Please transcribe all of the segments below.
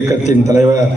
இயக்கத்தின் தலைவர்.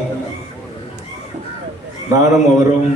நானும் அவரும்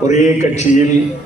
ஒரே கட்சியில்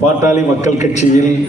பாட்டாளி மக்கள் கட்சியில்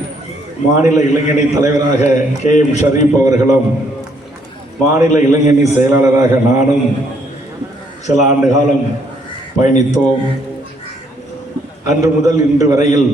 மாநில இளைஞணி தலைவராக கே. எம். ஷரீப் அவர்களும் மாநில இளைஞணி செயலாளராக நானும் சில ஆண்டு காலம் பயணித்தோம். அன்று முதல் இன்று வரையில்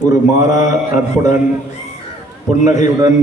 ஒரு மாறா நட்புடன் புன்னகையுடன்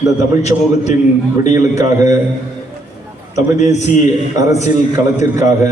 இந்த தமிழ் சமூகத்தின் விடியலுக்காக தமிழ் தேசிய அரசியல் களத்திற்காக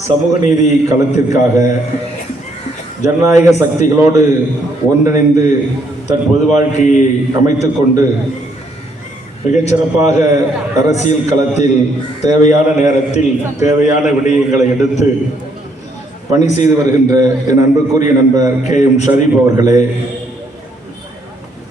சமூக நீதி களத்திற்காக ஜனநாயக சக்திகளோடு ஒன்றிணைந்து தன் பொது வாழ்க்கையை அமைத்து கொண்டு மிகச்சிறப்பாக அரசியல் களத்தில் தேவையான நேரத்தில் தேவையான விடயங்களை எடுத்து பணி செய்து வருகின்ற என் அன்புக்குரிய நண்பர் கே எம் ஷரீப் அவர்களே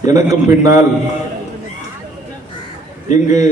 எனக்கும் பின்னால் இங்கு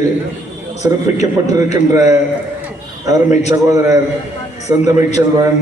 சிறப்பிக்கப்பட்டிருக்கின்ற அருமை சகோதரர் செந்தமிழ் செல்வன்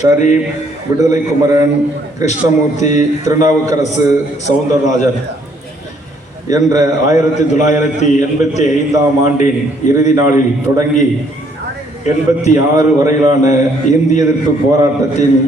ஷரீப் விடுதலை குமரன் கிருஷ்ணமூர்த்தி திருநாவுக்கரசு சவுந்தரராஜன் என்ற ஆயிரத்தி தொள்ளாயிரத்தி எண்பத்தி ஐந்தாம் ஆண்டின் இறுதி நாளில் தொடங்கி எண்பத்தி ஆறு வரையிலான இந்திய எதிர்ப்பு போராட்டத்தின்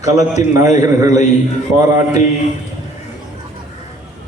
களத்தின் நாயகர்களை பாராட்டி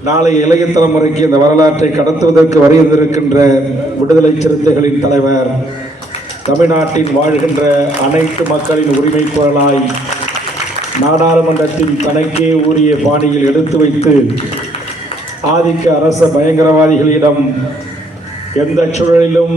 நாளை இளைய தலைமுறைக்கு இந்த வரலாற்றை கடத்துவதற்கு வருகின்றிருக்கின்ற விடுதலை சிறுத்தைகளின் தலைவர் தமிழ்நாட்டின் வாழ்கின்ற அனைத்து மக்களின் உரிமை குரலாய் நாடாளுமன்றத்தில் தனக்கே உரிய பாணியில் எடுத்து வைத்து ஆதிக்க அரச பயங்கரவாதிகளிடம் எந்த சூழலிலும்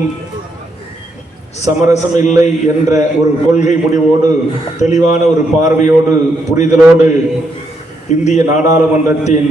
சமரசம் இல்லை என்ற ஒரு கொள்கை முடிவோடு தெளிவான ஒரு பார்வையோடு புரிதலோடு இந்திய நாடாளுமன்றத்தின்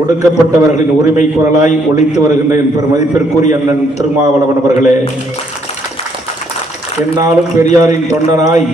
ஒடுக்கப்பட்டவர்களின் உரிமை குரலாய் ஒழித்து வருகின்ற என் பெரும் மதிப்பிற்குரிய அண்ணன் திருமாவளவன் அவர்களே. என்னாலும் பெரியாரின் தொண்டனாய்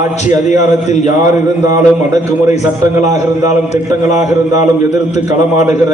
ஆட்சி அதிகாரத்தில் யார் இருந்தாலும் அடக்குமுறை சட்டங்களாக இருந்தாலும் திட்டங்களாக இருந்தாலும் எதிர்த்து களமாடுகிற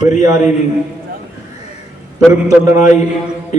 பெரியாரின் பெரும் தொண்டனாய்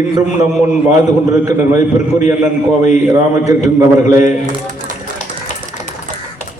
இன்றும் நம் முன் வாழ்ந்து கொண்டிருக்கின்ற மதிப்பிற்குரிய அண்ணன் கோவை ராமகிருஷ்ணன் அவர்களே.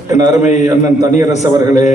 என் அருமை அண்ணன் தனியரசு அவர்களே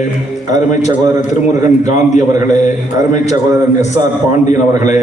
அருமை சகோதரர் திருமுருகன் காந்தி அவர்களே அருமை சகோதரன் எஸ் ஆர் பாண்டியன் அவர்களே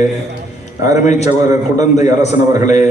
அருமை சகோதரர் குடந்தை அரசன் அவர்களே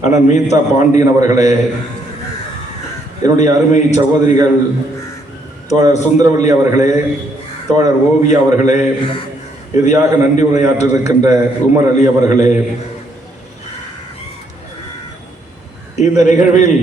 அண்ணன் மீதா பாண்டியன் அவர்களே என்னுடைய அருமை சகோதரிகள் தோழர் சுந்தரவல்லி அவர்களே தோழர் ஓவியா அவர்களே இறுதியாக நன்றி உரையாற்றிருக்கின்ற உமர் அலி அவர்களே. இந்த நிகழ்வில்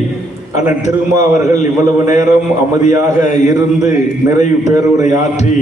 அண்ணன் திருமா அவர்கள் இவ்வளவு நேரம் அமைதியாக இருந்து நிறைவு பேருரை ஆற்றி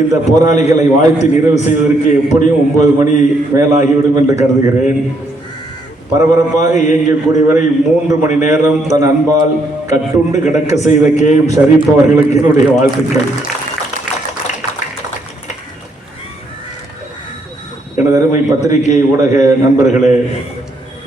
இந்த போராளிகளை வாழ்த்து நிறைவு செய்வதற்கு எப்படியும் ஒன்பது மணி மேலாகிவிடும் என்று கருதுகிறேன். பரபரப்பாக இயங்கக்கூடிய வரை மூன்று மணி நேரம் தன் அன்பால் கட்டுண்டு கிடக்க செய்த கே எம் ஷரீப் அவர்களுக்கு என்னுடைய வாழ்த்துக்கள். எனது அருமை பத்திரிகை ஊடக நண்பர்களே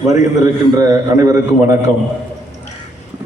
வருகின்றிருக்கின்ற அனைவருக்கும் வணக்கம்.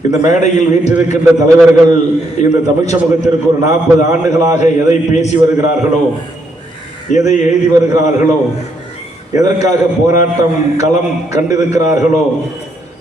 இந்த மேடையில் வீற்றிருக்கின்ற தலைவர்கள் இந்த தமிழ் சமூகத்திற்கு ஒரு நாற்பது ஆண்டுகளாக எதை பேசி வருகிறார்களோ எதை எழுதி வருகிறார்களோ எதற்காக போராட்டம் களம் கண்டிருக்கிறார்களோ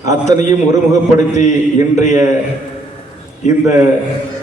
அத்தனையும் ஒருமுகப்படுத்தி இன்றைய இந்த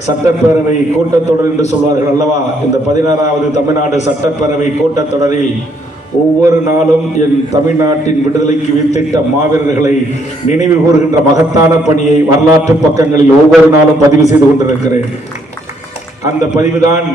சட்டப்பேரவை கூட்டத்தொடர் என்று சொல்வார்கள் அல்லவா? இந்த பதினாறாவது தமிழ்நாடு சட்டப்பேரவை கூட்டத்தொடரில் ஒவ்வொரு நாளும் என் தமிழ்நாட்டின் விடுதலைக்கு வித்திட்ட மாவீரர்களை நினைவு கூறுகின்ற மகத்தான பணியை வரலாற்று பக்கங்களில் ஒவ்வொரு நாளும் பதிவு செய்து கொண்டிருக்கிறேன். அந்த பதிவுதான்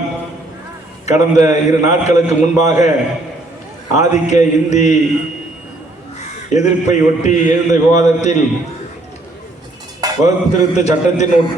கடந்த இரு நாட்களுக்கு முன்பாக ஆதிக்க இந்தி எதிர்ப்பை ஒட்டி எழுந்த விவாதத்தில் வகுத்திருத்த திருத்த சட்டத்தின்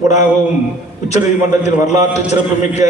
ஊடாகவும் உச்சநீதிமன்றத்தின் வரலாற்று சிறப்புமிக்க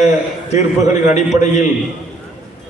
தீர்ப்புகளின் அடிப்படையில்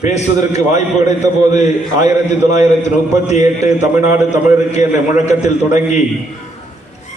பேசுவதற்கு வாய்ப்பு கிடைத்த போது ஆயிரத்தி தொள்ளாயிரத்தி முப்பத்தி எட்டு தமிழ்நாடு தமிழருக்கு என்ற முழக்கத்தில் தொடங்கி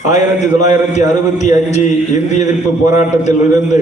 ஆயிரத்தி தொள்ளாயிரத்தி அறுபத்தி அஞ்சு இந்திய எதிர்ப்பு போராட்டத்தில் இருந்து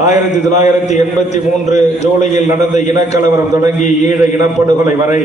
ஆயிரத்தி தொள்ளாயிரத்தி எண்பத்தி மூன்று ஜூலையில் நடந்த இனக்கலவரம் தொடங்கி ஈழ இனப்படுகொலை வரை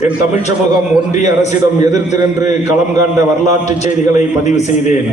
என் தமிழ் சமூகம் ஒன்றிய அரசிடம் எதிர்த்து நின்று களம் காண்ட வரலாற்று செய்திகளை பதிவு செய்தேன்.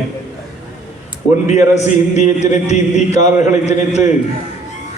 ஒன்றிய அரசு இந்தியை திணித்து இந்திக்காரர்களை திணித்து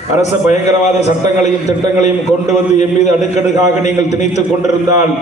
அரச பயங்கரவாத சட்டங்களையும் திட்டங்களையும் கொண்டு வந்து எம் மீது அடுக்கடுக்காக நீங்கள் திணித்துக் கொண்டிருந்தால்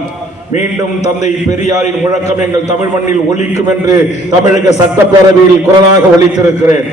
மீண்டும் தந்தை பெரியாரின் முழக்கம் எங்கள் தமிழ் மண்ணில் ஒலிக்கும் என்று தமிழக சட்டப்பேரவையில் குரலாக ஒலித்திருக்கிறேன்.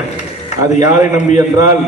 அது யாரை நம்பி என்றால்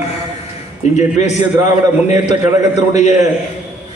இங்கே பேசிய திராவிட முன்னேற்ற கழகத்தினுடைய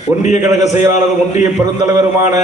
ஒன்றிய கழக செயலாளரும் ஒன்றிய பெருந்தலைவருமான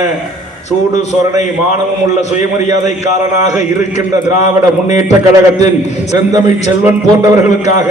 சூடு சொரணை மானமும் உள்ள சுயமரியாதைக்காரனாக இருக்கின்ற திராவிட முன்னேற்ற கழகத்தின் செந்தமிழ் செல்வன் போன்றவர்களுக்காக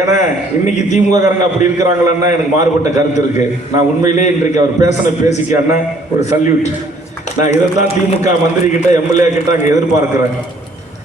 ஏன்னா இன்னைக்கு திமுககாரங்க அப்படி இருக்கிறாங்களன்னா எனக்கு மாறுபட்ட கருத்து இருக்கு. நான் உண்மையிலேயே இன்றைக்கு அவர் பேசின பேசிக்கான ஒரு சல்யூட். நான் இதை தான் திமுக மந்திரி கிட்ட எம்எல்ஏ கிட்ட அங்கே எதிர்பார்க்கிறேன்.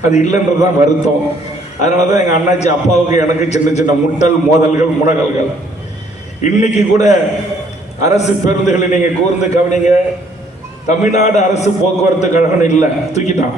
அது இல்லைன்றது தான் வருத்தம். அதனால தான் எங்கள் அண்ணாச்சி அப்பாவுக்கு எனக்கு சின்ன சின்ன முட்டல் மோதல்கள் முடகல்கள் இன்னைக்கு கூட அரசு பேருந்துகளை நீங்கள் கூர்ந்து கவனிங்க. தமிழ்நாடு அரசு போக்குவரத்து கழகம் இல்லை தூக்கிட்டான்.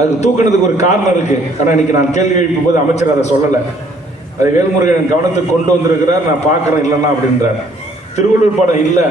அது தூக்குனதுக்கு ஒரு காரணம் இருக்குது ஆனால் இன்னைக்கு நான் கேள்வி எழுப்பும் போது அமைச்சர் அதை சொல்லலை. அதை வேல்முருகன் கவனத்துக்கு கொண்டு வந்திருக்கிறார். நான் பார்க்குறேன் இல்லைன்னா அப்படின்றார். திருவள்ளூர் படம் இல்லை.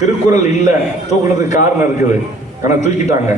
திருக்குறள் இல்லை. தூக்குனதுக்கு காரணம் இருக்குது. ஆனால் தூக்கிட்டாங்க.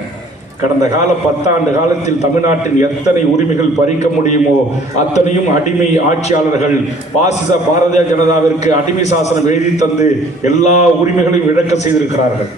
கடந்த கால பத்தாண்டு காலத்தில் தமிழ்நாட்டின் எத்தனை உரிமைகள் பறிக்க முடியுமோ அத்தனையும் அடிமை ஆட்சியாளர்கள் பாசிச பாரதிய ஜனதாவிற்கு அடிமை சாசனம் எழுதி தந்து எல்லா உரிமைகளையும் இழக்க செய்திருக்கிறார்கள்.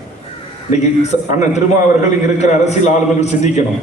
இன்னைக்கு அண்ணன் திருமாவர்கள் இங்கே இருக்கிற அரசியல் ஆளுமைகள் சிந்திக்கணும்.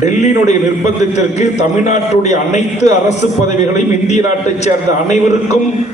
டெல்லியினுடைய நிர்பந்தத்திற்கு தமிழ்நாட்டுடைய அனைத்து அரசு பதவிகளையும் இந்திய நாட்டைச் சேர்ந்த அனைவருக்கும்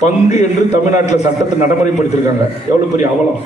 பங்கு என்று தமிழ்நாட்டில் சட்டத்தை நடைமுறைப்படுத்தியிருக்காங்க. எவ்வளோ பெரிய அவலம்?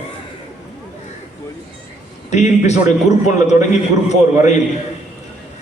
டிஎன்பிசியுடைய குறுப்பொன்னில் தொடங்கி குறுப்போர் வரையில்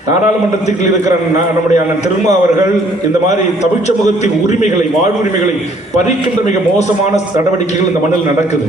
நாடாளுமன்றத்தில் இருக்கிற நம்முடைய அண்ணன் திருமா அவர்கள் இந்த மாதிரி தமிழ் சமூகத்தின் உரிமைகளை வாழ்வுரிமைகளை பறிக்கின்ற மிக மோசமான நடவடிக்கைகள் இந்த மண்ணில் நடக்குது.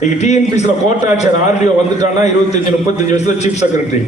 இன்னைக்கு டிஎன்பிசியில் கோட்டாட்சியர் ஆர்டிஓ வந்துட்டானா இருபத்தஞ்சு முப்பத்தஞ்சு வயசுல சீஃப் செக்ரட்டரி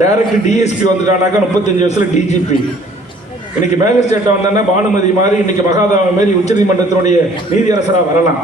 டைரக்ட் டிஎஸ்பி வந்துட்டானாக்கா முப்பத்தஞ்சு வருஷத்தில் டிஜிபி இன்னைக்கு மேஜிஸ்ட்ரேட்டாக வந்தானா பானுமதி மாதிரி இன்னைக்கு மகாதாவ மாரி உச்சநீதிமன்றத்தினுடைய நீதியரசராக வரலாம்.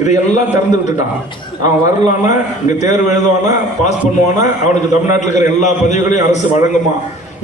இதையெல்லாம் திறந்து விட்டுட்டான். அவன் வரலான்னா இங்கே தேர்வு எழுதுவானா பாஸ் பண்ணுவானா அவனுக்கு தமிழ்நாட்டில் இருக்கிற எல்லா பதவிகளையும் அரசு வழங்குமா?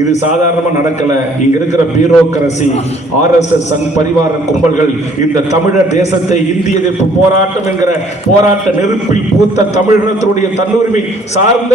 இது சாதாரணமா நடக்கலை. இங்க இருக்கிற பியூரோக்ரசி ஆர்எஸ்எஸ் சங் பரிவார கும்பல்கள் இந்த தமிழர் தேசத்தை இந்திய எதிர்ப்பு போராட்டம் என்கிற போராட்ட நெருப்பில் பூத்த தமிழினத்தினுடைய தன்னுரிமை சார்ந்த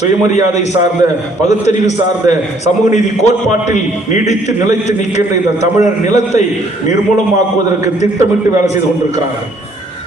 சுயமரியாதை சார்ந்த பகுத்தறிவு சார்ந்த சமூக நீதி கோட்பாட்டில் நீடித்து நிலைத்து நிற்கின்ற இந்த தமிழர் நிலத்தை நிர்மூலமாக்குவதற்கு திட்டமிட்டு வேலை செய்து கொண்டிருக்கிறார்கள்.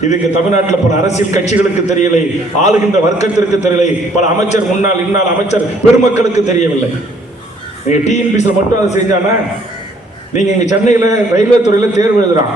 இது இங்கே தமிழ்நாட்டில் பல அரசியல் கட்சிகளுக்கு தெரியலை ஆளுகின்ற வர்க்கத்திற்கு தெரியலை பல அமைச்சர் முன்னாள் இந்நாள் அமைச்சர் பெருமக்களுக்கு தெரியவில்லை. நீங்கள் டிஎன்பிசியில் மட்டும் அதை செஞ்சானா நீங்கள் இங்கே சென்னையில் ரயில்வே துறையில் தேர்வு எழுதுகிறான்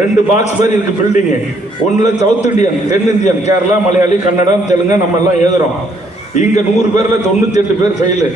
ரெண்டு பாக்ஸ் மாதிரி இருக்குது பில்டிங்கு ஒன்றில் சவுத் இந்தியன் தென்னிந்தியன் கேரளா மலையாளி கன்னடம் தெலுங்கு நம்ம எல்லாம் எழுதுகிறோம் இங்கே நூறு பேரில் தொண்ணூற்றி எட்டு பேர் ஃபெயிலு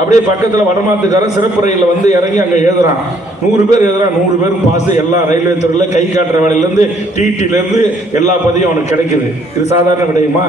அப்படியே பக்கத்தில் வடமாத்துக்காரன் சிறப்பு ரயிலில் வந்து இறங்கி அங்கே எழுதுறான். நூறு பேர் எழுதுறான் நூறு பேரும் பாஸ் எல்லா ரயில்வே துறையில் கை காட்டுற வேலையிலேருந்து டிடியிலேருந்து எல்லா பதியும் அவனுக்கு கிடைக்குது. இது சாதாரண விடயமா?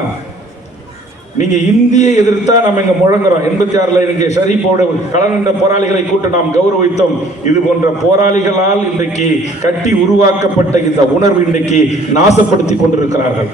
நீங்க இந்தியை எதிர்த்தா நம்ம இங்க முழங்குறோம். எண்பத்தி ஆறுல சரி போட. களனின்ற போராளிகளை கூட்ட நாம் கௌரவித்தோம். இது போன்ற போராளிகளால் இன்றைக்கு கட்டி உருவாக்கப்பட்ட இந்த உணர்வு இன்றைக்கு நாசப்படுத்தி கொண்டிருக்கிறார்கள்.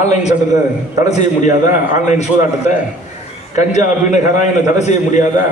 ஆன்லைன் சட்டத்தை தடை செய்ய முடியாதா? ஆன்லைன் சூதாட்டத்தை? கஞ்சா அப்படின்னு ஹெராயினை தடை செய்ய முடியாதா?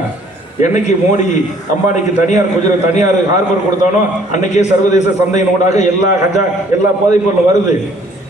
என்னைக்கு மோடி அம்பானிக்கு தனியார் குஜராத் தனியார் ஹார்பர் கொடுத்தானோ அன்னைக்கே சர்வதேச சந்தையினூடாக எல்லா கஞ்சா எல்லா போதைப்பொருளும் வருது.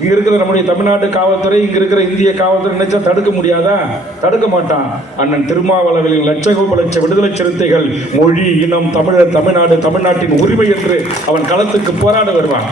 இங்க இருக்கிற நம்முடைய தமிழ்நாட்டு காவல்துறை இங்க இருக்கிற இந்திய காவல்துறை நினைச்சா தடுக்க முடியாதா? தடுக்க மாட்டான். அண்ணன் திருமாவளவனின் லட்சகோப லட்ச விடுதலை சிறுத்தைகள் மொழி இனம் தமிழர் தமிழ்நாடு தமிழ்நாட்டின் உரிமை என்று அவன் களத்துக்கு போராட வருவான்.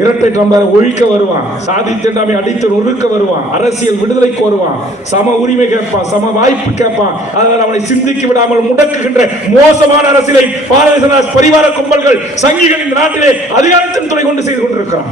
இரட்டை டம்பரை ஒழிக்க வருவான். சாதி திட்டாமை அடித்து நொறுக்க வருவான். அரசியல் விடுதலை கோருவான். சம உரிமை கேட்பான் சம வாய்ப்பு கேட்பான். அதனால் அவனை சிந்திக்க விடாமல் முடக்குகின்ற மோசமான அரசியலை பாரதிய பரிவார கும்பல்கள் சங்கிகள் இந்த நாட்டிலே அதிகாரத்தின் துணை கொண்டு செய்து கொண்டிருக்கிறான்.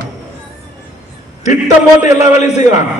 திட்டம் போட்டு எல்லா வேலையும் செய்யறான்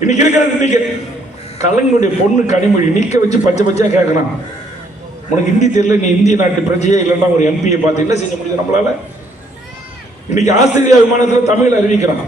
இன்னைக்கு இருக்கிறது இன்னைக்கு கலைஞனுடைய பொண்ணு கனிமொழி நீக்க வச்சு பச்சை பச்சையா கேட்கறான் உனக்கு ஹிந்தி தெரியல நீ இந்திய நாட்டு பிரஜையே இல்லைன்னா ஒரு எம்பியை பார்த்து என்ன செய்ய முடியும் நம்மளால? இன்னைக்கு ஆஸ்திரேலியா விமானத்தில் தமிழ் அறிவிக்கிறான்.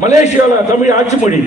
மலேசியாவில் தமிழ் ஆட்சி மொழி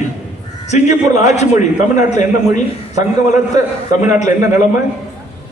சிங்கப்பூரில் ஆட்சி மொழி தமிழ்நாட்டில் என்ன மொழி சங்கம் வளர்த்த தமிழ்நாட்டில் என்ன நிலைமை?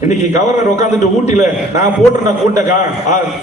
இன்னைக்கு கவர்னர் உட்காந்துட்டு ஊட்டியில நான் போட்டிருந்த கூட்டக்கா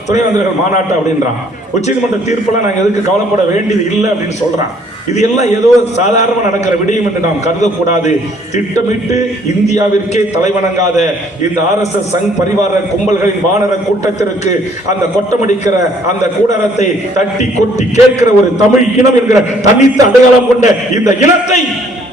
துணை துணைவேந்தர்கள் மாநாட்டு அப்படின்றான். உச்சநீதிமன்ற தீர்ப்பெல்லாம் நாங்கள் எதுக்கு கவலைப்பட வேண்டியது இல்லை அப்படின்னு சொல்றான். இது எல்லாம் ஏதோ சாதாரணமாக நடக்கிற விடயம் என்று நாம் கருதக்கூடாது. திட்டமிட்டு இந்தியாவிற்கே தலைவணங்காத இந்த ஆர்எஸ்எஸ் சங் பரிவார கும்பல்களின் வானர கூட்டத்திற்கு அந்த கொட்டமடிக்கிற அந்த கூடாரத்தை தட்டி கொட்டி கேட்கிற ஒரு தமிழ் இனம் என்கிற தனித்த அடையாளம் கொண்ட இந்த இனத்தை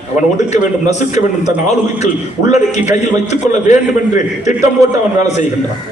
அவன் ஒடுக்க வேண்டும் நசுக்க வேண்டும் தன் ஆளுகைக்குள் உள்ளடக்கி கையில் வைத்துக் கொள்ள வேண்டும் என்று திட்டம் போட்டு அவன் வேலை செய்கின்றான்.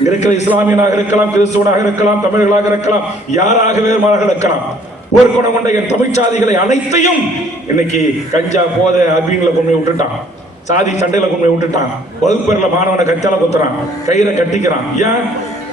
இருக்கிற இஸ்லாமியனாக இருக்கலாம் கிறிஸ்துவனாக இருக்கலாம் தமிழர்களாக இருக்கலாம் யாராக வேறுமாக இருக்கலாம் போர்க்குணம் கொண்ட என் தமிழ் சாதிகளை அனைத்தையும் இன்னைக்கு கஞ்சா போதை அப்படின்ல கொண்டு போய் விட்டுட்டான். சாதி சண்டையில கொண்டு போய் விட்டுட்டான். வகுப்பேரில் மாணவனை கச்சால குத்துறான். கயிறை கட்டிக்கிறான். ஏன்?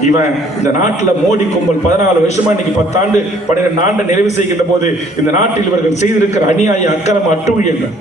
இவன் இந்த நாட்டில் மோடி கும்பல் பதினாலு வருஷமா இன்னைக்கு பத்தாண்டு பன்னிரெண்டு ஆண்டு நிறைவு செய்கின்ற போது இந்த நாட்டில் இவர்கள் செய்திருக்கிற அநியாய அக்கரம் அட்டுழியங்கள்.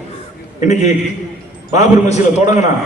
இன்னைக்கு பாபர் மசீல தொடங்கினான்.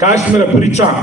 காஷ்மீரை பிரிச்சான்.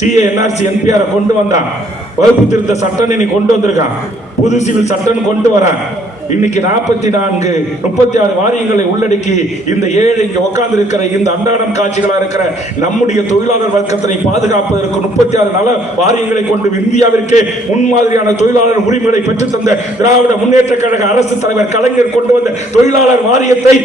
சிஏ என்ஆர்சி என்பிஆரை கொண்டு வந்தான். வகுப்பு திருத்த சட்டம் இன்னைக்கு கொண்டு வந்திருக்கான். புது சிவில் சட்டம் கொண்டு வரான். இன்னைக்கு நாற்பத்தி நான்கு முப்பத்தி ஆறு வாரியங்களை உள்ளடக்கி இந்த ஏழை இங்கே உட்கார்ந்து இருக்கிற இந்த அன்றாடம் காட்சிகளாக இருக்கிற நம்முடைய தொழிலாளர் வர்க்கத்தினை பாதுகாப்பதற்கு முப்பத்தி ஆறு நல வாரியங்களை கொண்டு இந்தியாவிற்கே முன்மாதிரியான தொழிலாளர் உரிமைகளை பெற்றுத் தந்த திராவிட முன்னேற்ற கழக அரசு தலைவர் கலைஞர் கொண்டு வந்த தொழிலாளர் வாரியத்தை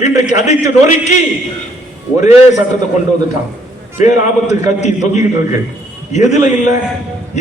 இன்றைக்கு அடித்து நொறுக்கி ஒரே சட்டத்தை கொண்டு வந்துட்டான். பேராபத்து கத்தி தொங்கிக்கிட்டு இருக்கு. எதுல இல்லை?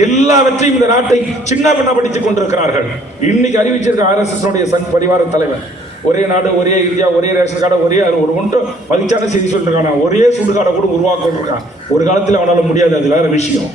எல்லாவற்றையும் இந்த நாட்டை சின்ன பண்ண படித்துக் கொண்டிருக்கிறார்கள். இன்னைக்கு அறிவிச்சிருக்க ஆர்எஸ்எஸ் உடைய சங் பரிவார தலைவர். ஒரே நாடு ஒரே இந்தியா ஒரே ரேஷன் கார்டு ஒரே அது ஒரு ஒன்று மகிழ்ச்சியான செய்தி சொல்லிருக்கான? ஒரே சுடுகாடை கூட உருவாக்கிருக்கான் ஒரு காலத்தில் அவனால முடியாது அது வேற விஷயம்.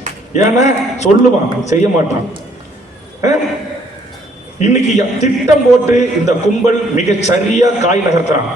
ஏன்னா சொல்லுவான் செய்ய மாட்டான். இன்னைக்கு திட்டம் போட்டு இந்த கும்பல் மிக சரியா காய் நகர்த்துறான்.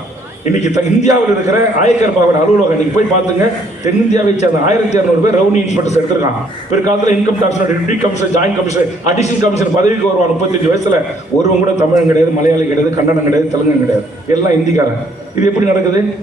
இன்னைக்கு த- இந்தியாவில் இருக்கிற ஆயக்கர் பவன் அலுவலகம் இன்னைக்கு போய் பார்த்துங்க. தென்னிந்தியாவை சேர்ந்த ஆயிரத்தி இரநூறு பேர் ரெவன்யூ இன்ஸ்பெக்டர்ஸ் எடுத்திருக்காங்க பிற்காலத்தில் income tax deputy commissioner joint commissioner additional commissioner பதவிக்கு வருவான் முப்பத்தஞ்சு வயசுல. ஒருவன் கூட தமிழன் கிடையாது மலையாளி கிடையாது கன்னடம் கிடையாது தெலுங்கு கிடையாது. எல்லாம் இந்திக்காரன். இது எப்படி நடக்குது?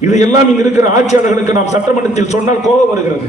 இது எல்லாம் இங்க இருக்கிற ஆட்சியாளர்களுக்கு நாம் சட்டமன்றத்தில் சொன்னால் கோபம் வருகிறது.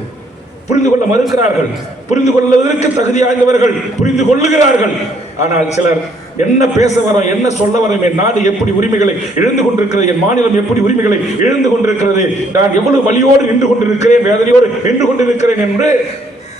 புரிந்து கொள்ள மறுக்கிறார்கள். புரிந்து கொள்வதற்கு தகுதியாய்ந்தவர்கள் புரிந்து கொள்ளுகிறார்கள் ஆனால் சிலர் என்ன பேச வரோம் என்ன சொல்ல வரோம் என் நாடு எப்படி உரிமைகளை இழந்து கொண்டிருக்கிறது என் மாநிலம் எப்படி உரிமைகளை இழந்து கொண்டிருக்கிறது நான் எவ்வளவு வழியோடு நின்று கொண்டிருக்கிறேன் வேதனையோடு நின்று கொண்டிருக்கிறேன் என்று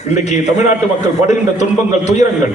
இன்னைக்கு தமிழ்நாட்டு மக்கள் படுகின்ற துன்பங்கள் துயரங்கள்.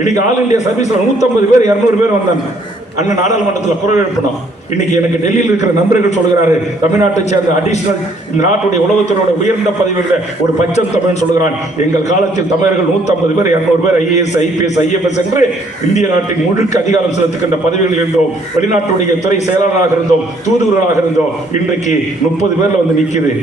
இன்னைக்கு ஆல் இந்தியா சர்வீஸ்ல 150 பேர் 200 பேர் வந்தாங்க. அண்ணன் நாடாளுமன்றத்தில் குரல் எழுப்பினோம். இன்னைக்கு எனக்கு டெல்லியில் இருக்கிற நண்பர்கள் சொல்கிறாரு தமிழ்நாட்டை சேர்ந்த அடிஷனல் இந்த நாட்டுடைய உலகத்தினோட உயர்ந்த பதவியில் ஒரு பச்சம் தமிழ் சொல்கிறான் எங்கள் காலத்தில் தமிழர்கள் 150 பேர் 200 பேர் ஐஏஎஸ் ஐபிஎஸ் ஐஎஃப்எஸ் என்று இந்திய நாட்டின் முழுக்க அதிகாரம் செலுத்துகின்ற பதவிகளில் இருந்தோம். வெளிநாட்டுடைய துறை செயலாளராக இருந்தோம் தூதுவர்களாக இருந்தோம். இன்றைக்கு முப்பது பேர்ல வந்து நிற்கிது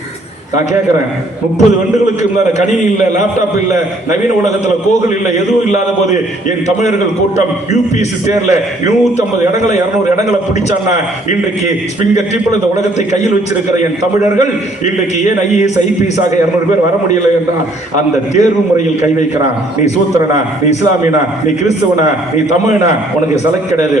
நான் கேட்குறேன் முப்பது வண்டுகளுக்கு முன்னாடி கணினி இல்லை லேப்டாப் இல்லை நவீன உலகத்தில் கோகல் இல்லை எதுவும் இல்லாத போது என் தமிழர்கள் கூட்டம் யூபிஎஸ்சி தேர்ல 250 இடங்களை 200 இடங்களை பிடிச்சான்னா இன்றைக்கு ஸ்பிங்கர் டிப்பில் இந்த உலகத்தை கையில் வச்சிருக்கிற என் தமிழர்கள் இன்றைக்கு ஏன் ஐஏஎஸ் ஐபிஎஸ் ஆக 200 பேர் வர முடியல என்றால் அந்த தேர்வு முறையில் கை வைக்கிறான். நீ சூத்திரனா? நீ இஸ்லாமியனா? நீ கிறிஸ்துவனா? நீ தமிழனா? உனக்கு செலக்ட் கிடையாது.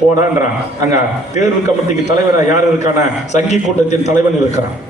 போடான்றான். அங்க தேர்வு கமிட்டிக்கு தலைவராக யார் இருக்கானா சங்கி கூட்டத்தின் தலைவன் இருக்கிறான்.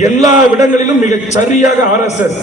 எல்லா இடங்களிலும் மிகச் சரியாக ஆர்எஸ்எஸ்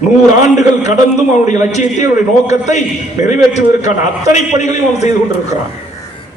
நூறு ஆண்டுகள் கடந்தும் அவருடைய லட்சியத்தை அவருடைய நோக்கத்தை நிறைவேற்றுவதற்கான அத்தனை பணிகளையும் அவன் செய்து கொண்டிருக்கிறான்.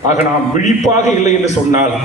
ஆக நாம் விழிப்பாக இல்லை என்று சொன்னால்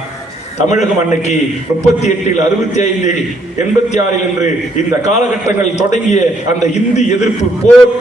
தமிழகம் அன்னைக்கு முப்பத்தி எட்டில் அறுபத்தி ஐந்தில் எண்பத்தி ஆறில் என்று இந்த காலகட்டங்களில் தொடங்கிய அந்த இந்தி எதிர்ப்பு போர்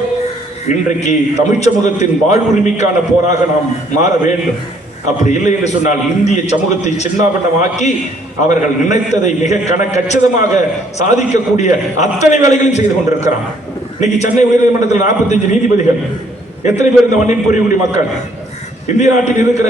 இன்றைக்கு தமிழ் சமூகத்தின் வாழ்வுரிமைக்கான போராக நாம் மாற வேண்டும். அப்படி இல்லை என்று சொன்னால் இந்திய சமூகத்தை சின்னாபின்னமாக்கி அவர்கள் நினைத்ததை மிக கணக்கச்சிதமாக சாதிக்கக்கூடிய அத்தனை வேலைகளையும் செய்து கொண்டிருக்கிறான். இன்னைக்கு சென்னை உயர்நீதிமன்றத்தில் 45 நீதிபதிகள் எத்தனை பேர் இந்த மண்ணின் புரியக்கூடிய மக்கள்? இந்திய நாட்டில் இருக்கிற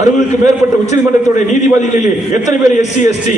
அறுபதுக்கு மேற்பட்ட உச்சநீதிமன்றத்துடைய நீதிபதிகளிலே எத்தனை பேர் எஸ்சி எஸ்டி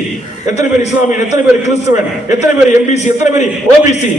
எத்தனை பேர் இஸ்லாமியன் எத்தனை பேர் கிறிஸ்துவன் எத்தனை பேர் எம்பிசி எத்தனை பேர் ஓபிசி?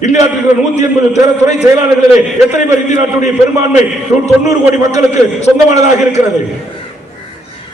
இந்திய நாட்டில் இருக்கிற நூத்தி எண்பது தேர துறை செயலாளர்களிலே எத்தனை பேர் இந்திய நாட்டுடைய பெரும்பான்மை? நூ- தொண்ணூறு கோடி மக்களுக்கு சொந்தமானதாக இருக்கிறது.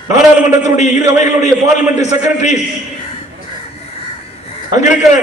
நாடாளுமன்றத்தினுடைய இரு அவைகளுடைய பார்லிமெண்டரி செக்ரட்டரிஸ் அங்க இருக்கிற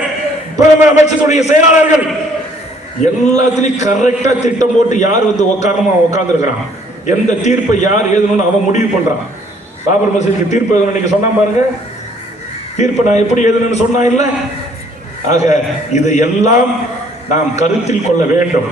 பிரதம அமைச்சருடைய செயலாளர்கள். எல்லாத்திலையும் கரெக்டா திட்டம் போட்டு யார் வந்து உட்காரமா உட்கார்ந்து இருக்கிறான் எந்த தீர்ப்பை யார் எழுதணும்னு அவன் முடிவு பண்றான். பாபர் மசூதிக்கு தீர்ப்பு எழுதணும் நீங்க சொன்னா பாருங்க. தீர்ப்பை நான் எப்படி எழுதணும்னு சொன்னா இல்லை? ஆக இது எல்லாம் நாம் கருத்தில் கொள்ள வேண்டும்.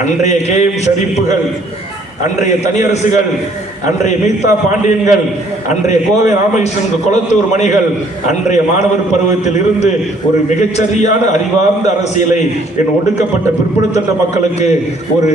அன்றைய கேஎம் ஷரீப்புகள் அன்றைய தனியரசுகள் அன்றைய மீத்தா பாண்டியன்கள் அன்றைய கோவை ராமகிருஷ்ணன் குளத்தூர் மணிகள் அன்றைய மாணவர் பருவத்தில் இருந்து ஒரு மிகச்சரியான அறிவார்ந்த அரசியலை என் ஒடுக்கப்பட்ட பிற்படுத்தப்பட்ட மக்களுக்கு ஒரு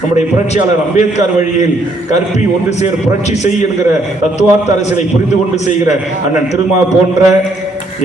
நம்முடைய புரட்சியாளர் அம்பேத்கர் வழியில் கற்பி ஒன்று சேர் புரட்சி செய் என்கிற தத்துவார்த்த அரசியலை புரிந்து கொண்டு செய்கிற அண்ணன் திருமா போன்ற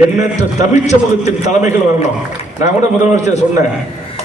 எண்ணற்ற தமிழ் சமூகத்தின் தலைமைகள் வரணும். நான் கூட முதலமைச்சர் சொன்னேன்.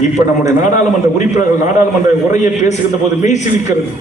இப்போ நம்முடைய நாடாளுமன்ற உறுப்பினர்கள் நாடாளுமன்ற உரையை பேசுகின்ற போது மெய் சிலிக்கிறது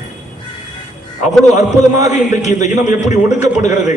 அவ்வளவு அற்புதமாக இன்றைக்கு இந்த இனம் எப்படி ஒடுக்கப்படுகிறது?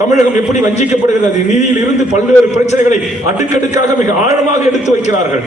தமிழகம் எப்படி வஞ்சிக்கப்படுகிறது? நிதியில் இருந்து பல்வேறு பிரச்சனைகளை அடுக்கடுக்காக மிக ஆழமாக எடுத்து வைக்கிறார்கள்.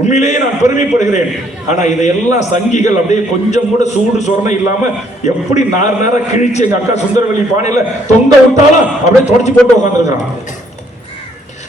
உண்மையிலேயே நான் பெருமைப்படுகிறேன். ஆனா இதையெல்லாம் சங்கிகள் அப்படியே கொஞ்சம் கூட சூடு சொரணை இல்லாம எப்படி நார் நேரம் கிழிச்சு எங்க அக்கா சுந்தரவெளி பானையில தொங்க விட்டாலும் அப்படியே தொடச்சி போட்டு உட்காந்துருக்கிறான்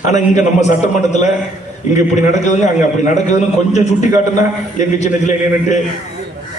ஆனா இங்க நம்ம சட்டமன்றத்துல இங்க இப்படி நடக்குதுங்க அங்க அப்படி நடக்குதுன்னு கொஞ்சம் சுட்டி காட்டுனா எங்க சின்ன நின்றுட்டு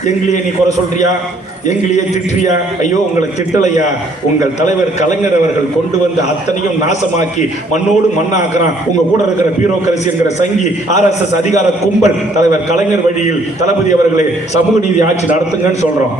எங்களையே நீ குறை சொல்றியா? எங்களையே திட்டுறியா? ஐயோ உங்களை திட்டலையா? உங்கள் தலைவர் கலைஞர் அவர்கள் கொண்டு வந்து அத்தனையும் நாசமாக்கி மண்ணோடு மண்ணாக்குறான். உங்க கூட இருக்கிற பியூரோக்ரசி என்கிற சங்கி ஆர்எஸ்எஸ் அதிகார கும்பல் தலைவர் கலைஞர் வழியில் தளபதி அவர்களே சமூக நீதி ஆட்சி நடத்துங்கன்னு சொல்றோம்.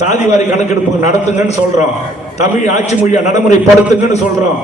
சாதிவாரி கணக்கெடுப்பு நடத்துங்கன்னு சொல்றோம். தமிழ் ஆட்சி மொழியை நடைமுறைப்படுத்துங்கன்னு சொல்றோம்.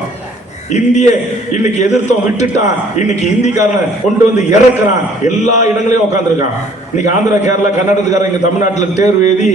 இந்திய இன்னைக்கு எதிர்த்தோம் விட்டுட்டான். இன்னைக்கு இந்திக்காரன் கொண்டு வந்து இறக்குறான். எல்லா இடங்களையும் உட்காந்துருக்கான் இன்னைக்கு ஆந்திரா கேரளா கர்நாடகத்துக்காரன் இங்கே தமிழ்நாட்டில் தேர்வு எழுதி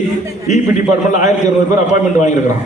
இபி டிபார்ட்மெண்ட்ல ஆயிரத்தி இரநூறு பேர் அப்பாயின்மெண்ட் வாங்கியிருக்கிறான்.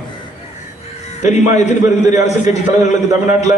தெரியுமா எத்தனை பேருக்கு தெரியும்? அரசியல் கட்சி தலைவர்களுக்கு தமிழ்நாட்டில்?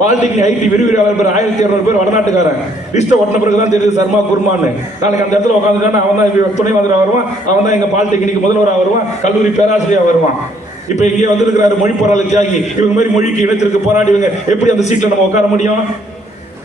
பாலிடெக்னிக் ஐடி விரிவிரியாளர் பேர் ஆயிரத்தி இரநூறு பேர் வடநாட்டுக்காரன். லிஸ்ட்டை ஒட்டின பிறகு தான் தெரியுது சர்மா குருமான்னு. நாளைக்கு அந்த இடத்துல உட்காந்துட்டான் அவன் தான் துணை மந்திரா வருவான். அவன் தான் எங்கள் பாலிடெக்னிக் முதல்வராக வருவான். கல்லூரி பேராசிரியர் வருவான். இப்போ இங்கே வந்திருக்கிறாரு மொழி போராளி தியாகி இவங்க மாதிரி மொழிக்கு இனத்திற்கு போராடிவங்க எப்படி அந்த சீட்டில் நம்ம உட்கார முடியும்?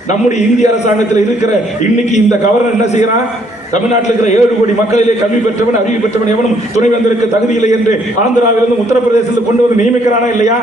நம்முடைய இந்திய அரசாங்கத்தில் இருக்கிற இன்னைக்கு இந்த கவர்னர் என்ன செய்யறான்? தமிழ்நாட்டில் இருக்கிற ஏழு கோடி மக்களிலே கல்வி பெற்றவன் அறிவு பெற்றவன் எவனும் துணை தகுதி இல்லை என்று ஆந்திராவிலிருந்து உத்தரப்பிரதேசத்தில் கொண்டு வந்து நியமிக்கிறானா இல்லையா?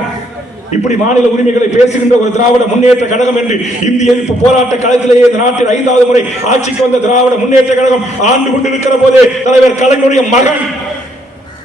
இப்படி மாநில உரிமைகளை பேசுகின்ற ஒரு திராவிட முன்னேற்ற கழகம் என்று இந்திய எதிர்ப்பு போராட்ட களத்திலேயே இந்த நாட்டில் ஐந்தாவது முறை ஆட்சிக்கு வந்த திராவிட முன்னேற்ற கழகம் ஆண்டு கொண்டிருக்கிற போதே தலைவர் கலைஞருடைய மகன்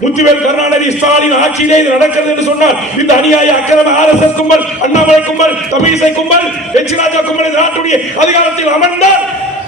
முத்துவேல் கருணாநிதி ஸ்டாலின் ஆட்சியிலே இது நடக்கிறது என்று சொன்னால் இந்த அநியாய அக்கிரம ஆர்எஸ்எஸ் கும்பல் அண்ணாமலை கும்பல் தமிழிசை கும்பல் எச் ராஜா கும்பல் நாட்டுடைய அதிகாரத்தில் அமர்ந்தால்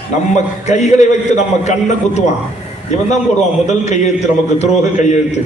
நம்ம கைகளை வைத்து நம்ம கண்ணை குத்துவான். இவன் தான் போடுவான் முதல் கையெழுத்து நமக்கு துரோக கையெழுத்து.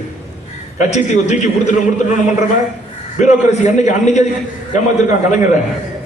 கட்சி தீவு தூக்கி கொடுத்துட்டு கொடுத்துட்டு பண்றவன் பியூரோக்ரசி அன்னைக்கு அன்னைக்கே ஏமாத்திருக்கான் கலைஞரை?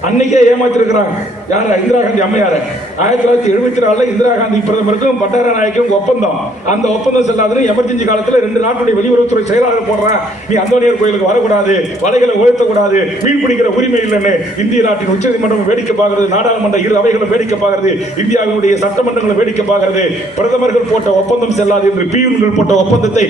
அன்னைக்கே ஏமாத்திருக்கிறாங்க. யார் இந்திரா காந்தி அம்மையார. ஆயிரத்தி தொள்ளாயிரத்தி எழுபத்தி நாலுல இந்திரா காந்தி பிரதமருக்கும் பட்டார நாயக்கும் ஒப்பந்தம். அந்த ஒப்பந்தம் செல்லாதுன்னு எமர்ஜென்சி காலத்தில் ரெண்டு நாட்டுடைய வெளியுறவுத்துறை செயலாளர் போடுறான். நீ அந்தோனியர் கோயிலுக்கு வரக்கூடாது வலைகளை உயர்த்தக்கூடாது மீன் பிடிக்கிற உரிமை இல்லைன்னு இந்திய நாட்டின் உச்சநீதிமன்றம் வேடிக்கை பார்க்கிறது நாடாளுமன்ற இரு அவைகளும் வேடிக்கை பார்க்கிறது இந்தியாவினுடைய சட்டமன்றங்களும் வேடிக்கை பார்க்கிறது. பிரதமர்கள் போட்ட ஒப்பந்தம் செல்லாது என்று பியூன்கள் போட்ட ஒப்பந்தத்தை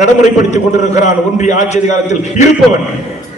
நடைமுறைப்படுத்திக் கொண்டிருக்கிறான் ஒன்றிய ஆட்சி அதிகாரத்தில் இருப்பவன்.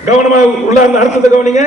கவனமாக உள்ள அந்த அர்த்தத்தை கவனிங்க.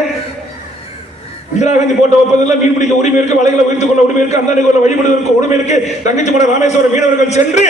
இந்திரா காந்தி போட்ட ஒப்பந்தத்தில் மீன் பிடிக்க உரிமை இருக்கு வலைகளை உயர்த்து கொள்ள உரிமை இருக்கு அந்த கோயில வழிபடுவதற்கு உரிமை இருக்கு. தங்கச்சி மன ராமேஸ்வரம் மீனவர்கள் சென்று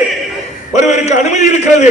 வருவதற்கு அனுமதி இருக்கிறது.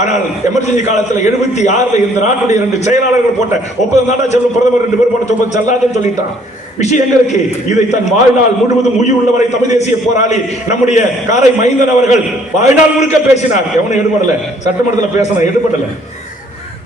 ஆனால் எமர்ஜென்சி காலத்தில் எழுபத்தி ஆறுல இந்த நாட்டுடைய ரெண்டு செயலாளர்கள் போட்ட ஒப்பந்தம் தாண்டா செல்லும். பிரதமர் ரெண்டு பேர் போட்ட ஒப்பந்தம் செல்லாதுன்னு சொல்லிட்டான். விஷயம் எங்க இருக்கு இதை தன் வாழ்நாள் முழுவதும் உயிர் உள்ளவரை தமிழ் தேசிய போராளி நம்முடைய காரை மைந்தன் அவர்கள் வாழ்நாள் முழுக்க பேசினார். எவனும் எடுபடல. சட்டமன்றத்தில் பேசணும் எடுபடல.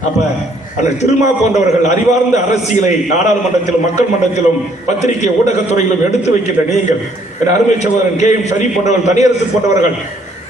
அப்ப அண்ணன் திருமா போன்றவர்கள் அறிவார்ந்த அரசியலை நாடாளுமன்றத்திலும் மக்கள் மன்றத்திலும் பத்திரிகை ஊடகத்துறையிலும் எடுத்து வைக்கின்ற நீங்கள். என் அருமை சகோதரன் கே எம் சரி போன்றவர்கள் தனியரசு போன்றவர்கள்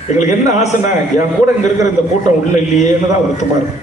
எங்களுக்கு என்ன ஆசைன்னா என் கூட இங்கே இருக்கிற இந்த கூட்டம் உள்ள இல்லையேன்னு தான் வருத்தமாக இருக்கும்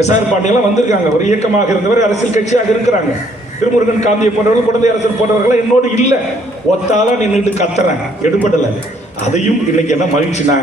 எஸ்ஆர் பாண்டியெல்லாம் வந்திருக்காங்க. ஒரு இயக்கமாக இருந்தவர் அரசியல் கட்சியாக இருக்கிறாங்க. திருமுருகன் காந்தியை போன்றவர்கள் குழந்தை அரசு போன்றவர்கள் என்னோடு இல்லை. ஒத்தால நின்றுட்டு கத்துறேன் எடுபடலை. அதையும் இன்னைக்கு என்ன மகிழ்ச்சினா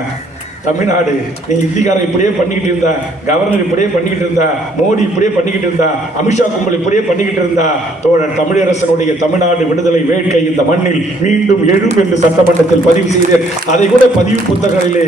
தமிழ்நாடு. நீ இந்திக்காரன் இப்படியே பண்ணிக்கிட்டு இருந்தா கவர்னர் இப்படியே பண்ணிக்கிட்டு இருந்தா மோடி இப்படியே பண்ணிக்கிட்டு இருந்தா அமித்ஷா கும்பல் இப்படியே பண்ணிக்கிட்டு இருந்தா தோழர் தமிழரசனுடைய தமிழ்நாடு விடுதலை வேட்கை இந்த மண்ணில் மீண்டும் எழும் என்று சட்டமன்றத்தில் பதிவு செய்தேன். அதை கூட பதிவு புத்தகங்களிலே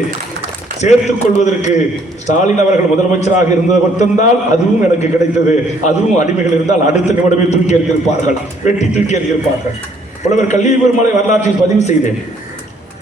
சேர்த்துக் கொள்வதற்கு ஸ்டாலின் அவர்கள் முதலமைச்சராக இருந்தது மட்டும்தான் அதுவும் எனக்கு கிடைத்தது. அதுவும் அடிமைகள் இருந்தால் அடுத்த நிமிடமே தூக்கி எறிந்திருப்பார்கள். வெட்டி தூக்கி எறிந்திருப்பார்கள். புலவர் கல்வி பெருமலை வரலாற்றில் பதிவு செய்தேன்.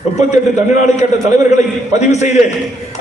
முப்பத்தெட்டு தமிழ்நாடு கேட்ட தலைவர்களை பதிவு செய்தேன்.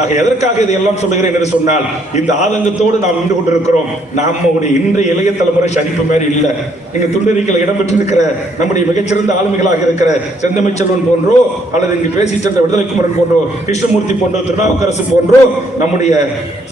ஆக எதற்காக இதையெல்லாம் சொல்லுகிறேன் என்று சொன்னால் இந்த ஆதங்கத்தோடு நாம் நின்று கொண்டிருக்கிறோம். நம்முடைய இன்றைய இளைய தலைமுறை சரிப்பு மாதிரி இல்லை. இங்கு துண்டறிக்கையில் இடம்பெற்றிருக்கிற நம்முடைய மிகச்சிறந்த ஆளுமைகளாக இருக்கிற செந்தமிழ் செல்வன் போன்றோ அல்லது இங்கு பேசி சென்ற விடுதலை குமரன் போன்றோ கிருஷ்ணமூர்த்தி போன்றோ திருநாவுக்கரசு போன்றோ நம்முடைய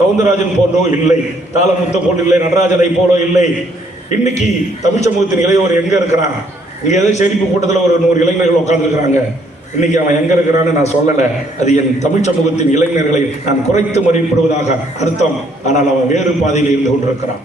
சவுந்தரராஜன் போன்றோ இல்லை. தாளமுத்த போல் இல்லை நடராஜனை போலோ இல்லை. இன்னைக்கு தமிழ் சமூகத்தின் இளையோர் எங்க இருக்கிறான் இங்கே ஏதோ செழிப்பு கூட்டத்தில் ஒரு நூறு இளைஞர்கள் உட்கார்ந்துருக்கிறாங்க. இன்னைக்கு அவன் எங்க இருக்கிறான்னு நான் சொல்லலை. அது என் தமிழ் சமூகத்தின் இளைஞர்களை நான் குறைத்து மதிப்பிடுவதாக அர்த்தம். ஆனால் அவன் வேறு பாதையில் இருந்து கொண்டிருக்கிறான்.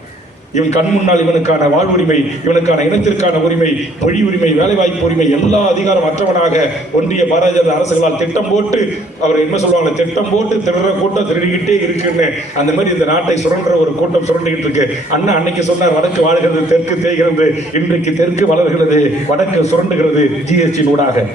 இவன் கண் முன்னால் இவனுக்கான வாழ்வுரிமை இவனுக்கான இனத்திற்கான உரிமை மொழி உரிமை வேலைவாய்ப்பு உரிமை எல்லா அதிகாரம் அற்றவனாக ஒன்றிய பாரதிய ஜனதா அரசுகளால் திட்டம் போட்டு அவர் என்ன சொல்லுவாங்க திட்டம் போட்டு திருடுற கூட்டம் திருடிக்கிட்டே இருக்குன்னு. அந்த மாதிரி இந்த நாட்டை சுரண்டுற ஒரு கூட்டம் சுரண்டுகிட்டு இருக்கு. அண்ணா அன்னைக்கு சொன்னார் வடக்கு வாழ்கிறது தெற்கு தேய்கிறது இன்றைக்கு தெற்கு வளர்கிறது வடக்கு சுரண்டுகிறது ஜிஎஸ்டி ஊடாக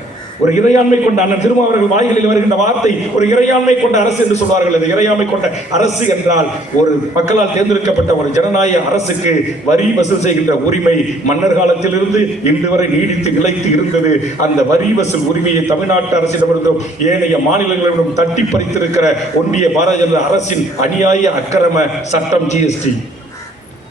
ஒரு இறையாண்மை கொண்ட அண்ணன் திருமாவர்கள் வாய்களில் வருகின்ற வார்த்தை ஒரு இறையாண்மை கொண்ட அரசு என்று சொல்வார்கள். அது இறையாண்மை கொண்ட அரசு என்றால் ஒரு மக்களால் தேர்ந்தெடுக்கப்பட்ட ஒரு ஜனநாயக அரசுக்கு வரி வசூல் செய்கின்ற உரிமை மன்னர் காலத்திலிருந்து இன்று வரை நீடித்து நிலைத்து இருந்தது. அந்த வரி வசூல் உரிமையை தமிழ்நாட்டு அரசிடமிருந்தும் ஏனைய மாநிலங்களிடம் தட்டி பறித்திருக்கிற ஒன்றிய பாரதிய ஜனதா அரசின் அநியாய அக்கிரம சட்டம் ஜிஎஸ்டி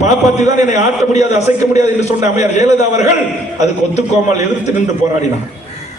பாப்பாத்தி தான் என்னை ஆட்ட முடியாது அசைக்க முடியாது என்று சொன்ன அமையார் ஜெயலலிதா அவர்கள் அதுக்கு ஒத்துக்கோமல் எதிர்த்து நின்று போராடினார்.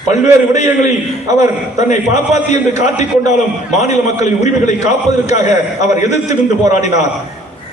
பல்வேறு விடயங்களில் அவர் தன்னை பாப்பாத்தி என்று காட்டிக்கொண்டாலும் மாநில மக்களின் உரிமைகளை காப்பதற்காக அவர் எதிர்த்து நின்று போராடினார்.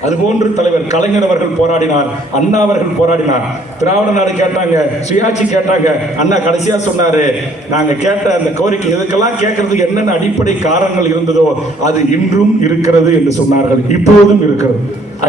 அதுபோன்று தலைவர் கலைஞர் அவர்கள் போராடினார் அண்ணா அவர்கள் போராடினார். திராவிட நாடு கேட்டாங்க சுயாட்சி கேட்டாங்க. அண்ணா கடைசியா சொன்னாரு நாங்க கேட்ட அந்த கோரிக்கை இதுக்கெல்லாம் கேட்கறதுக்கு என்னென்ன அடிப்படை காரணங்கள் இருந்ததோ அது இன்றும் இருக்கிறது என்று சொன்னார்கள். இப்போதும் இருக்கிறது.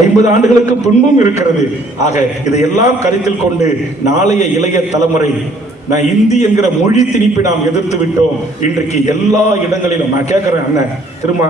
ஐம்பது ஆண்டுகளுக்கு பின்பும் இருக்கிறது. ஆக இதையெல்லாம் கருத்தில் கொண்டு நாளைய இளைய தலைமுறை நான் இந்தி என்கிற மொழி திணிப்பை நாம் எதிர்த்து விட்டோம். இன்றைக்கு எல்லா இடங்களிலும் நான் கேட்குறேன் அண்ணன் திரும்ப.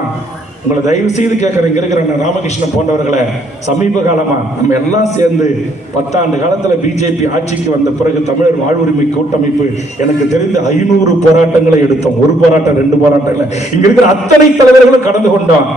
உங்களை தயவு செய்து கேட்குறேன் இருக்கிற ராமகிருஷ்ணன் போன்றவர்களை. சமீப காலமாக நம்ம எல்லாம் சேர்ந்து பத்தாண்டு காலத்தில் பிஜேபி ஆட்சிக்கு வந்த பிறகு தமிழர் வாழ்வுரிமை கூட்டமைப்பு எனக்கு தெரிந்த ஐநூறு போராட்டங்களை எடுத்தோம். ஒரு போராட்டம் ரெண்டு போராட்டம் இல்லை. இருக்கிற அத்தனை தலைவர்களும் கடந்து கொண்டோம்.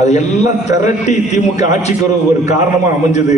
அது எல்லாம் திரட்டி திமுக ஆட்சிக்கு ஒரு ஒரு காரணமாக அமைஞ்சது.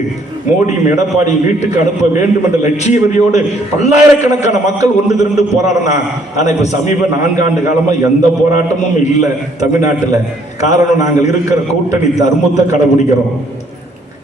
மோடியும் எடப்பாடியும் வீட்டுக்கு அனுப்ப வேண்டும் என்ற லட்சிய வெறியோடு பல்லாயிரக்கணக்கான மக்கள் ஒன்று திரண்டு போராடினா ஆனால் இப்போ சமீப நான்காண்டு காலமாக எந்த போராட்டமும் இல்லை தமிழ்நாட்டில். காரணம் நாங்கள் இருக்கிற கூட்டணி தர்மத்தை கடைபிடிக்கிறோம்.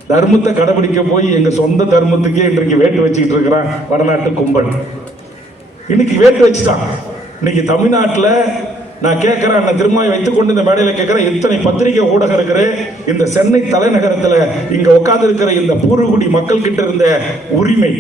தர்மத்தை கடைபிடிக்க போய் எங்க சொந்த தர்மத்துக்கே இன்றைக்கு வேட்டு வச்சுக்கிட்டு இருக்கிறான் வடநாட்டு கும்பல். இன்னைக்கு வேட்டு வச்சுட்டான். இன்னைக்கு தமிழ்நாட்டில் நான் கேட்குறேன் நான் திரும்ப வைத்துக்கொண்டு இந்த மேடையில் கேட்குறேன் இத்தனை பத்திரிகை ஊடகம் இருக்கிற இந்த சென்னை தலைநகரத்தில் இங்கே உட்காந்துருக்கிற இந்த பூர்வகுடி மக்கள்கிட்ட இருந்த உரிமை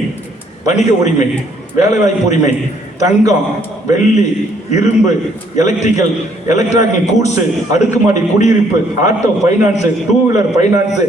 வணிக உரிமை வேலைவாய்ப்பு உரிமை தங்கம் வெள்ளி இரும்பு எலக்ட்ரிக்கல் எலக்ட்ரானிக் கூட்ஸு அடுக்குமாடி குடியிருப்பு auto finance two wheeler finance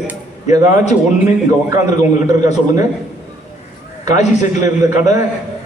ஏதாச்சும் ஒன்று இங்கே உட்காந்துருக்கவங்க கிட்ட இருக்கா சொல்லுங்க. காசி செட்டில் இருந்த கடை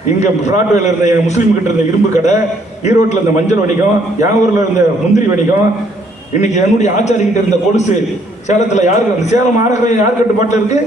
இங்கே பிராட்வேல இருந்த என் முஸ்லீம் கிட்ட இருந்த இரும்பு கடை ஈரோட்டில் இருந்த மஞ்சள் வணிகம் என் ஊரில் இருந்த முந்திரி வணிகம் இன்னைக்கு என்னுடைய ஆச்சாரிகிட்ட இருந்த கொலுசு சேலத்தில் யாரு அந்த சேலம் ஆரகரை யார் கட்டுப்பாட்டில் இருக்கு?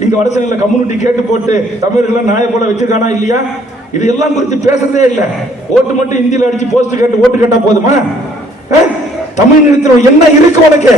இங்கே வடசென்னையில் கம்யூனிட்டி கேட்டு போட்டு தமிழர்கள்லாம் நாயை போல வச்சிருக்கானா இல்லையா? இது எல்லாம் குறித்து பேசுறதே இல்லை. ஓட்டு மட்டும் இந்தியில் அடிச்சு போஸ்ட் கேட்டு ஓட்டு கேட்டா போதுமா? தமிழ் நிறுத்தம் என்ன இருக்கு உனக்கு.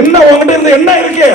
என்ன உங்ககிட்ட இருந்து என்ன இருக்கு?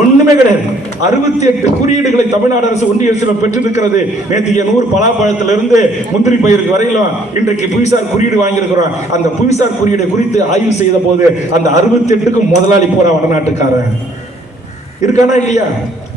ஒண்ணுமே கிடையாது. அறுபத்தி எட்டு குறியீடுகளை தமிழ்நாடு அரசு ஒன்றிய அரசு பெற்றிருக்கிறது. நேற்று நூறு பலாப்பழத்திலிருந்து முந்திரி பயிருக்கு வரையிலும் இன்றைக்கு புவிசார் குறியீடு வாங்கியிருக்கிறோம். அந்த புவிசார் குறியீடு குறித்து ஆய்வு செய்த போது அந்த அறுபத்தி எட்டுக்கும் முதலாளி போற வடநாட்டுக்காரன். இருக்கானா இல்லையா?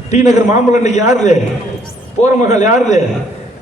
டி நகர் மாம்பழம் இன்னைக்கு யாருது போற மகள் யாருது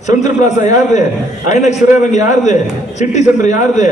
சென்ட்ரல் பிளாசா யாருது? ஐநக்ஸ் திரையரங்கு யாருது? சிட்டி சென்டர் யாருது?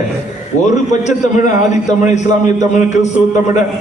ஒரு பச்சை தமிழன் ஆதி தமிழன் இஸ்லாமிய தமிழ் கிறிஸ்துவ தமிழன்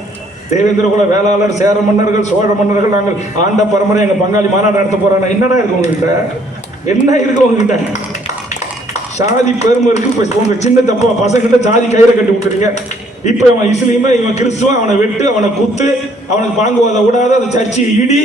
தேவேந்திர குல வேளாளர் சேர மன்னர்கள் சோழ மன்னர்கள் நாங்கள் ஆண்ட பரம்பரை எங்கள் பங்காளி மாநாடு நடத்த போகிறாங்க என்னடா இருக்கு உங்ககிட்ட? என்ன இருக்கு உங்ககிட்ட? சாதி பெருமை இருக்கு. உங்கள் சின்ன தப்பா பசங்கிட்ட சாதி கயிறை கட்டி விட்டுருங்க இப்போ இவன் இஸ்லீம இவன் கிறிஸ்துவன் அவனை வெட்டு அவனை குத்து அவனுக்கு பாங்குவாத விடாத அந்த சர்ச்சி இடி.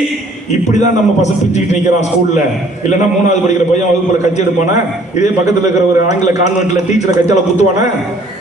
இப்படி தான் நம்ம பசங்க பிச்சுக்கிட்டு நிற்கிறான் ஸ்கூலில். இல்லைன்னா மூணாவது படிக்கிற பையன் வகுப்பில் கட்சி எடுப்பானா? இதே பக்கத்தில் இருக்கிற ஒரு ஆங்கில கான்வென்ட்டில் டீச்சரை கச்சால குத்துவானா?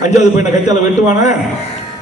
அஞ்சாவது பையனை கச்சால வெட்டுவானா?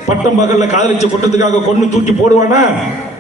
பட்டம் பகலில் காதலிச்ச குற்றத்துக்காக கொண்டு தூக்கி போடுவானா?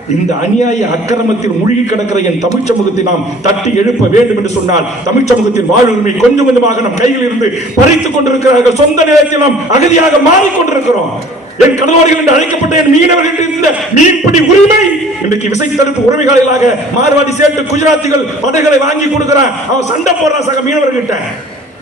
இந்த அநியாய அக்கிரமத்தில் மூழ்கி கிடக்கிற என் தமிழ் சமூகத்தை நாம் தட்டி எழுப்ப வேண்டும் என்று சொன்னால் தமிழ் சமூகத்தின் வாழ்வுரிமை கொஞ்சம் கொஞ்சமாக நம் கையில் இருந்து பறித்துக் கொண்டிருக்கிறார்கள். சொந்த நிலத்தில் நாம் அகதியாக மாறிக்கொண்டிருக்கிறோம் என் கடலோடிகள் என்று அழைக்கப்பட்ட என் மீனவர்கள் இருந்த மீன்பிடி உரிமை இன்றைக்கு விசை தடுப்பு உரிமைகளாக மார்வாடி சேர்த்து குஜராத்திகள் படைகளை வாங்கி கொடுக்கிறான் அவன் சண்டை போடுறான் சக மீனவர்கிட்ட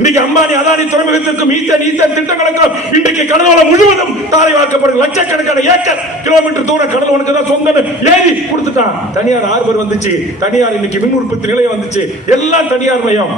இன்னைக்கு அம்பானி அதானி துறைமுகத்திற்கும் ஈத்தன் ஈத்தன் திட்டங்களுக்கும் இன்றைக்கு கடலோரம் முழுவதும் தாரை வார்க்கப்படுது லட்சக்கணக்கான ஏக்கர் கிலோமீட்டர் தூரம் கடல் உனக்கு தான் சொந்தம் ஏறி கொடுத்துட்டான். தனியார் ஆர்வர் வந்துச்சு. தனியார் இன்னைக்கு மின் உற்பத்தி நிலையம் வந்துச்சு. எல்லாம் தனியார் மயம்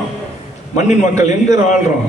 மண்ணின் மக்கள் எங்க ஆள்றோம்?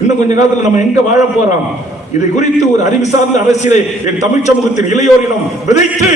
இன்னும் கொஞ்ச காலத்துல நம்ம எங்க வாழ போறோம்? இதை குறித்து ஒரு அறிவு சார்ந்த அரசியலை என் தமிழ் சமூகத்தின் இளையோரிடம் விதைத்து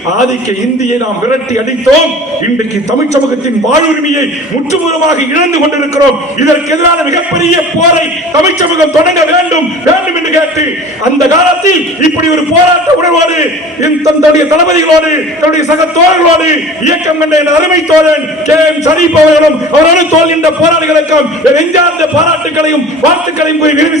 ஆதிக்க இந்தியை நாம் விரட்டி அடித்தோம். இன்றைக்கு தமிழ் சமூகத்தின் வாழ்வுரிமையை முற்றுமுறமாக இழந்து கொண்டிருக்கிறோம். இதற்கு எதிரான மிகப்பெரிய போரை தமிழ் சமூகம் தொடங்க வேண்டும் வேண்டும் என்று கேட்டு அந்த காலத்தில் இப்படி ஒரு போராட்ட உணர்வோடு என் தன்னுடைய தளபதிகளோடு தன்னுடைய சக தோழர்களோடு இயக்கம் கண்ட என் அருமை தோழன் கே எம் சரீப் அவர்களும் அவரோடு தோல்கின்ற போராளிகளுக்கும் என் நெஞ்சார்ந்த பாராட்டுகளையும் வாழ்த்துக்களையும் கூறி விரும்பி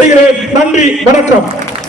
செய்கிறேன். நன்றி வணக்கம். Gracias.